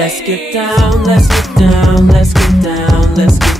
get down, let's get down, let's get down, let's get down,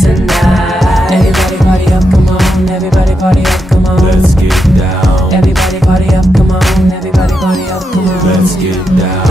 tonight. Everybody party up, come on. Everybody party up, come on. Let's get down. Everybody party up, come on. Everybody party up, come on. Let's get down.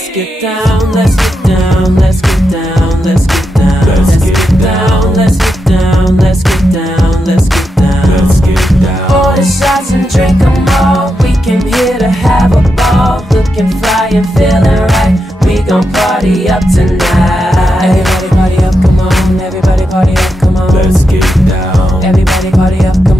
Let's get down, let's get down, let's get down, let's get down. Let's get down, let's get down, let's get down, let's get down. Let's get down. Order shots and drink them all. We came here to have a ball. Looking fly and feeling right. We gon' party up tonight. Everybody party up, come on. Everybody party up, come on. Let's get down. Everybody party up, come on.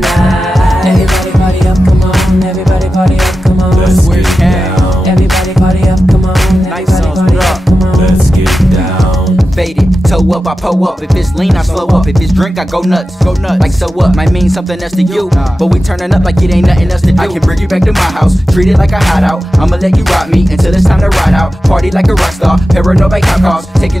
Tonight. Everybody party up, come on. Everybody party up, come on. Let's get down. Everybody party up, come on. Everybody party up, up? come on. Let's get down. Faded, toe up, I pull up. If it's lean, I slow up. If it's drink, I go nuts. Go nuts. Like so what? Might mean something else to you. But we turning up like it ain't nothing else to do. I can bring you back to my house, treat it like a hideout. I'ma let you rock me until it's time to ride out. Party like a rock star, paranoid like hot cars. Taking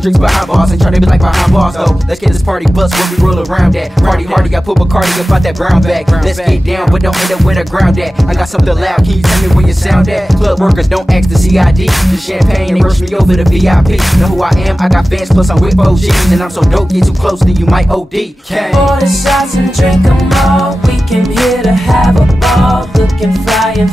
drinks behind bars and trying to be like behind bars though. Let's get this party bust when we roll around that. Party hardy, I put Bacardi about that brown bag. Let's get down, but don't end up where the ground at. I got something loud, can you tell me where you sound at? Club workers don't ask the CID. The champagne, they rush me over the VIP. Know who I am? I got fans, plus I'm with OGs. And I'm so dope, get too close, then you might OD. Kang. Order shots and drink 'em all. We came here to have a ball. Looking fly and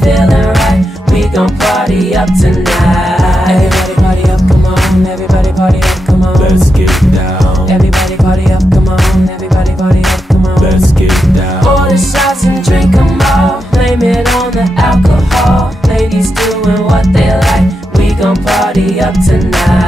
feeling right. We gon' party up tonight. Everybody party up, come on. Everybody party up, come on. Let's get down. Everybody party up, come on. Everybody party up, come on. Let's get down. Order shots and drink 'em all. Blame it on the alcohol. Ladies doing what they like. We gon' party up tonight.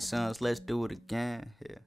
Sons, let's do it again. Yeah.